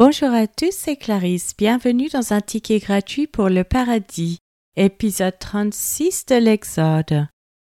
Bonjour à tous, c'est Clarisse. Bienvenue dans un ticket gratuit pour le paradis, épisode 36 de l'Exode.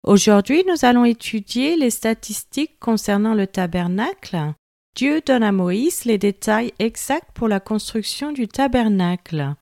Aujourd'hui, nous allons étudier les statistiques concernant le tabernacle. Dieu donne à Moïse les détails exacts pour la construction du tabernacle.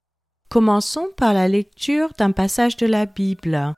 Commençons par la lecture d'un passage de la Bible.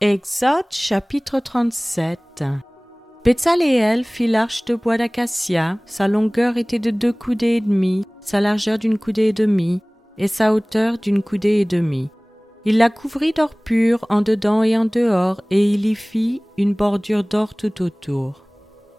Exode chapitre 37 Betsaléel fit l'arche de bois d'acacia, sa longueur était de deux coudées et demie, sa largeur d'une coudée et demie, et sa hauteur d'une coudée et demie. Il la couvrit d'or pur en dedans et en dehors, et il y fit une bordure d'or tout autour.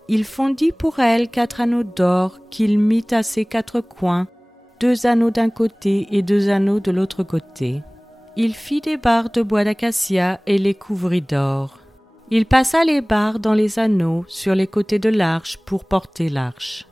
Il fondit pour elle quatre anneaux d'or qu'il mit à ses quatre coins, deux anneaux d'un côté et deux anneaux de l'autre côté. Il fit des barres de bois d'acacia et les couvrit d'or. Il passa les barres dans les anneaux sur les côtés de l'arche pour porter l'arche.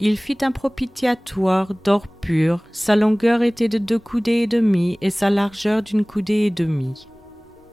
Il fit un propitiatoire d'or pur, sa longueur était de deux coudées et demie et sa largeur d'une coudée et demie.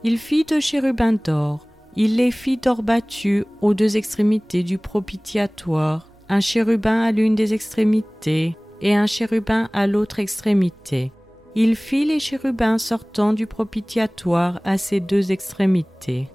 Il fit deux chérubins d'or, il les fit d'or battu aux deux extrémités du propitiatoire, un chérubin à l'une des extrémités et un chérubin à l'autre extrémité. Il fit les chérubins sortant du propitiatoire à ces deux extrémités.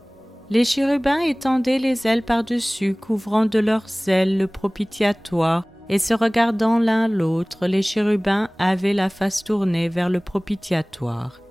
Les chérubins étendaient les ailes par-dessus, couvrant de leurs ailes le propitiatoire, et se regardant l'un l'autre, les chérubins avaient la face tournée vers le propitiatoire.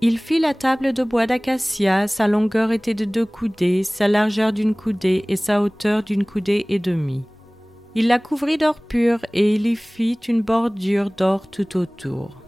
Il fit la table de bois d'acacia, sa longueur était de deux coudées, sa largeur d'une coudée et sa hauteur d'une coudée et demie. Il la couvrit d'or pur et il y fit une bordure d'or tout autour.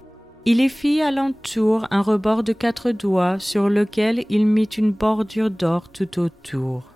Il y fit alentour un rebord de quatre doigts sur lequel il mit une bordure d'or tout autour.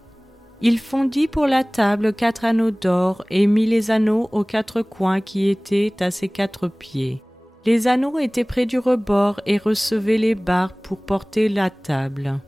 Il fondit pour la table quatre anneaux d'or et mit les anneaux aux quatre coins qui étaient à ses quatre pieds. Les anneaux étaient près du rebord et recevaient les barres pour porter la table.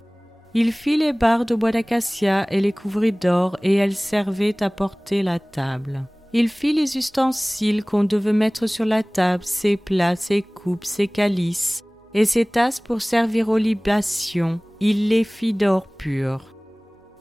Il fit les barres de bois d'acacia et les couvrit d'or et elles servaient à porter la table. Il fit les ustensiles qu'on devait mettre sur la table, ses plats, ses coupes, ses calices, et ses tasses pour servir aux libations. Il les fit d'or pur.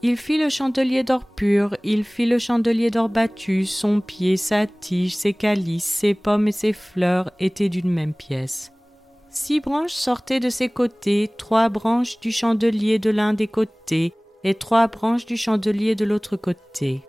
Il fit le chandelier d'or pur, il fit le chandelier d'or battu, son pied, sa tige, ses calices, ses pommes et ses fleurs étaient d'une même pièce. Six branches sortaient de ses côtés, trois branches du chandelier de l'un des côtés, et trois branches du chandelier de l'autre côté.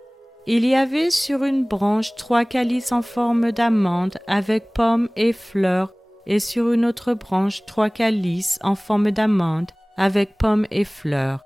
Il y avait sur une branche trois calices en forme d'amande avec pommes et fleurs, et sur une autre branche trois calices en forme d'amande avec pommes et fleurs.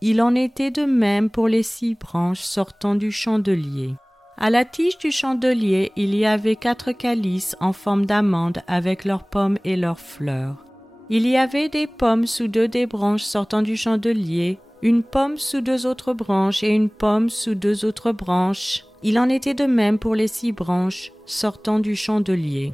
Il en était de même pour les six branches sortant du chandelier. À la tige du chandelier, il y avait quatre calices en forme d'amande avec leurs pommes et leurs fleurs. Il y avait des pommes sous deux des branches sortant du chandelier, une pomme sous deux autres branches et une pomme sous deux autres branches. Il en était de même pour les six branches sortant du chandelier.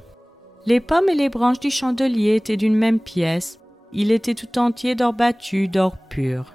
Les pommes et les branches du chandelier étaient d'une même pièce. Il était tout entier d'or battu, d'or pur.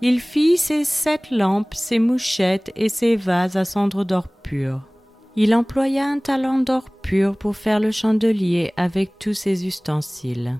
Il fit ses sept lampes, ses mouchettes et ses vases à cendre d'or pur. Il employa un talent d'or pur pour faire le chandelier avec tous ses ustensiles.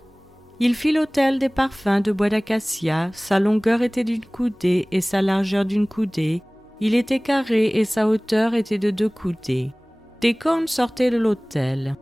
Il fit l'autel des parfums de bois d'acacia, sa longueur était d'une coudée et sa largeur d'une coudée, il était carré et sa hauteur était de deux coudées. Des cornes sortaient de l'autel.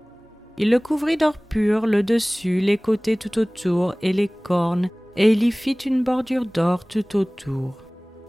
Il le couvrit d'or pur, le dessus, les côtés tout autour et les cornes, et il y fit une bordure d'or tout autour.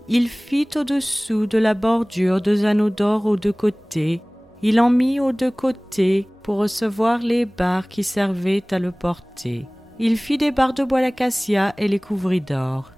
Il fit au-dessous de la bordure deux anneaux d'or aux deux côtés, il en mit aux deux côtés pour recevoir les barres qui servaient à le porter. Il fit des barres de bois d'acacia et les couvrit d'or.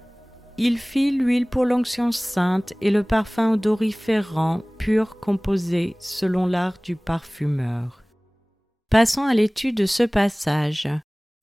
Il fit l'huile pour l'onction sainte et le parfum odoriférant pur composé selon l'art du parfumeur. Passons à l'étude de ce passage.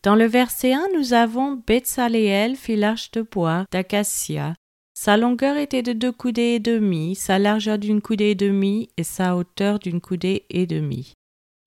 Dans le verset 1, nous avons Betsaléel fit l'arche de bois d'acacia. Sa longueur était de deux coudées et demie, sa largeur d'une coudée et demie et sa hauteur d'une coudée et demie.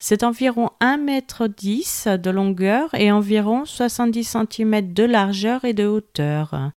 C'est environ 1 mètre 10 de longueur et environ 70 cm de largeur et de hauteur.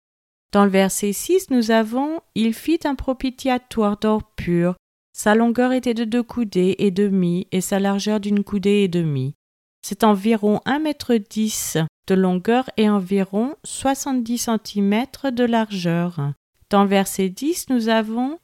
Dans le verset 6, nous avons Il fit un propitiatoire d'or pur. Sa longueur était de deux coudées et demi et sa largeur d'une coudée et demie. C'est environ 1 mètre 10 de longueur et environ 70 cm de largeur. Dans le verset 10, nous avons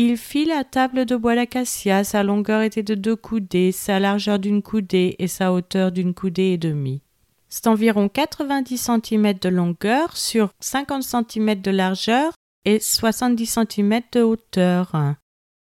il fit la table de bois d'acacia, sa longueur était de deux coudées, sa largeur d'une coudée et sa hauteur d'une coudée et demie. C'est environ 90 cm de longueur sur 50 cm de largeur et 70 cm de hauteur.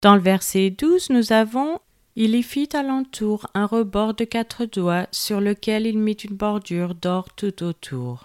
Dans le verset 12, nous avons Il y fit alentour un rebord de quatre doigts sur lequel il mit une bordure d'or tout autour.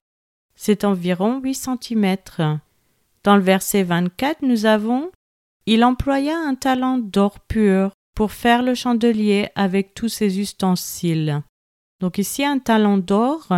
C'est environ 8 cm. Dans le verset 24, nous avons Il employa un talent d'or pur pour faire le chandelier avec tous ses ustensiles. Donc ici, un talent d'or,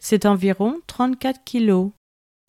c'est environ 34 kilos.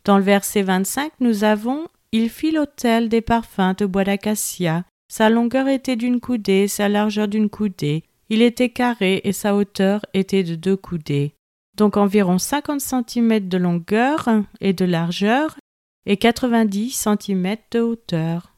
Dans le verset 25, nous avons Il fit l'autel des parfums de bois d'acacia. Sa longueur était d'une coudée, sa largeur d'une coudée. Il était carré et sa hauteur était de deux coudées. Donc environ 50 cm de longueur et de largeur et 90 cm de hauteur.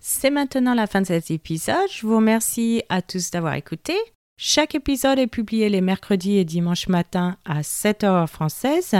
C'est maintenant la fin de cet épisode. Je vous remercie à tous d'avoir écouté. Chaque épisode est publié les mercredis et dimanches matin à 7 h française.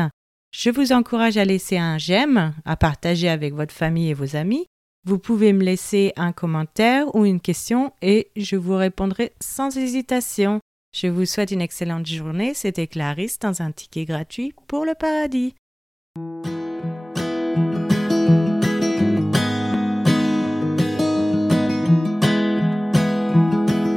Je vous encourage à laisser un j'aime, à partager avec votre famille et vos amis. Vous pouvez me laisser un commentaire ou une question et je vous répondrai sans hésitation. Je vous souhaite une excellente journée. C'était Clarisse dans un ticket gratuit pour le paradis.